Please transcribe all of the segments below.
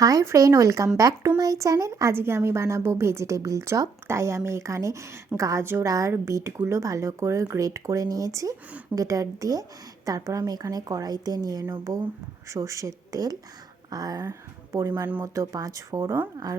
Hi friend, welcome back to my channel. আজকে আমি বানাবো ভেজিটেবিল চপ। তাই আমি এখানে গাজর আর বিটগুলো ভালো করে গ্রেট করে নিয়েছি, গ্রেটার দিয়ে। তারপর আমি এখানে কড়াইতে নিয়ে নেব সর্ষের তেল আর পরিমাণ মতো পাঁচ ফোড়ন আর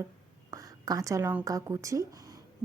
কাঁচা লঙ্কা কুচি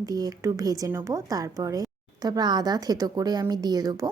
দিয়ে একটু ভেজে নেব। তারপরে তারপর আদা থেতো করে আমি দিয়ে দেবো।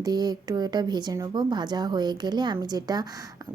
দিয়ে একটু এটা ভেজে নেব। ভাজা হয়ে গেলে আমি যেটা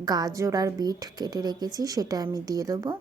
গাজর আর বিট কেটে রেখেছি সেটা আমি দিয়ে দেবো।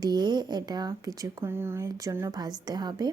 দিয়ে এটা কিছুক্ষণের জন্য ভাজতে হবে।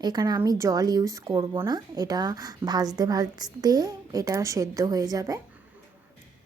এখানে আমি জল ইউজ করব না। এটা ভাজতে ভাজতে এটা সেদ্ধ হয়ে যাবে।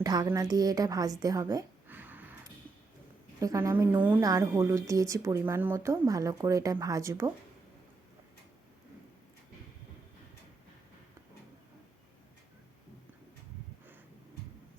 ঢাকনা দিয়ে এটা ভাজতে হবে। এখানে আমি নুন আর হলুদ দিয়েছি পরিমাণ মতো। ভালো করে এটা ভাজবো।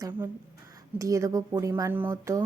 তারপর দিয়ে দেবো পরিমাণ মতো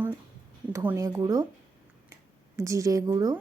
ধনে গুঁড়ো, জিরে গুঁড়ো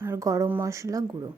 আর গরম মশলা গুঁড়ো।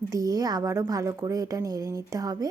দিয়ে আবারও ভালো করে এটা নেড়ে নিতে হবে।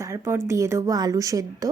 তারপর দিয়ে দেবো আলু সেদ্ধ।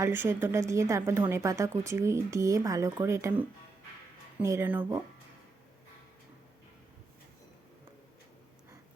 আলু সেদ্ধটা দিয়ে তারপর ধনে পাতা কুচি দিয়ে ভালো করে এটা নেড়ে নেব।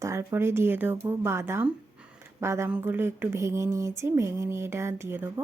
তারপরে দিয়ে দেবো বাদাম। বাদামগুলো একটু ভেঙে নিয়েছি, ভেঙে নিয়ে এটা দিয়ে দেবো।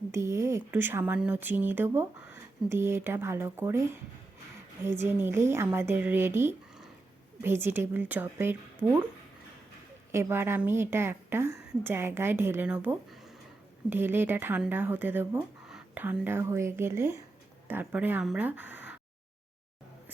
দিয়ে একটু সামান্য চিনি দেবো। দিয়ে এটা ভালো করে ভেজে নিলেই আমাদের রেডি ভেজিটেবিল চপের পুর। এবার আমি এটা একটা জায়গায় ঢেলে নেব। ঢেলে এটা ঠান্ডা হতে দেবো। ঠান্ডা হয়ে গেলে তারপরে আমরা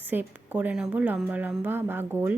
সেপ করে নেব লম্বা লম্বা বা গোল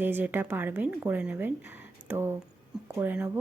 যে যেটা পারবেন করে নেবেন। তো করে নেব।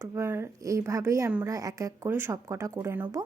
এবার এইভাবেই আমরা এক এক করে সব কটা করে নেব।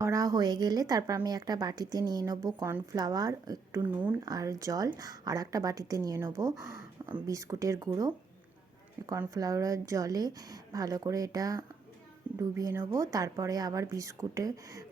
করা হয়ে গেলে তারপর আমি একটা বাটিতে নিয়ে নেব কর্নফ্লাওয়ার, একটু নুন আর জল, আর একটা বাটিতে নিয়ে নেব বিস্কুটের গুঁড়ো। কর্নফ্লাওয়ার জলে ভালো করে এটা ডুবিয়ে নেব। তারপরে আবার বিস্কুটে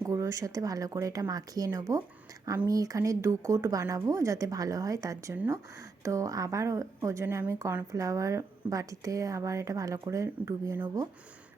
গুঁড়োর সাথে ভালো করে এটা মাখিয়ে নেব। আমি এখানে দু কোট বানাবো যাতে ভালো হয় তার জন্য। তো আবার ওই জন্য আমি কর্নফ্লাওয়ার বাটিতে আবার এটা ভালো করে ডুবিয়ে নেব।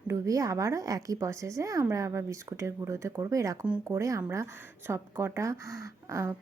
ডুবিয়ে আবার একই প্রসেসে আমরা আবার বিস্কুটের গুঁড়োতে করব। এরকম করে আমরা সব কটা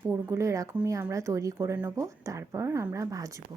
পুরগুলো এরকমই আমরা তৈরি করে নেব। তারপর আমরা ভাজবো।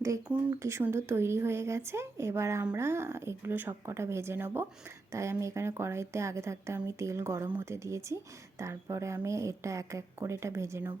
দেখুন কি সুন্দর তৈরি হয়ে গেছে। এবার আমরা এগুলো সব কটা ভেজে নেব। তাই আমি এখানে কড়াইতে আগে থাকতে আমি তেল গরম হতে দিয়েছি। তারপরে আমি এটা এক এক করে এটা ভেজে নেব।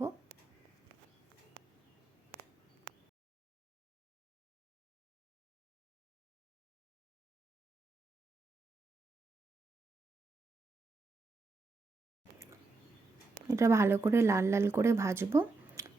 এটা ভালো করে লাল লাল করে ভাজবো।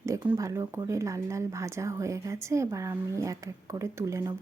দেখুন ভালো করে লাল লাল ভাজা হয়ে গেছে। এবার আমি এক এক করে তুলে নেব।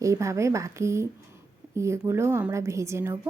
এইভাবে বাকি ইয়েগুলো আমরা ভেজে নেব।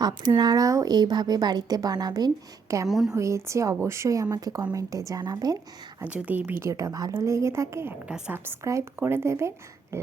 আপনারাও এইভাবে বাড়িতে বানাবেন। কেমন হয়েছে অবশ্যই আমাকে কমেন্টে জানাবেন। আর যদি এই ভিডিওটা ভালো লেগে থাকে, একটা সাবস্ক্রাইব করে দেবেন।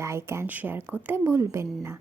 লাইক অ্যান্ড শেয়ার করতে ভুলবেন না।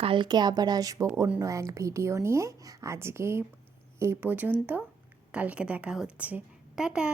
কালকে আবার আসব অন্য এক ভিডিও নিয়ে। আজকে এই পর্যন্ত। কালকে দেখা হচ্ছে। টাটা